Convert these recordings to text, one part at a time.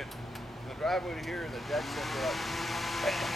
went the driveway to here and the jack sent it up.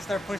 Start pushing.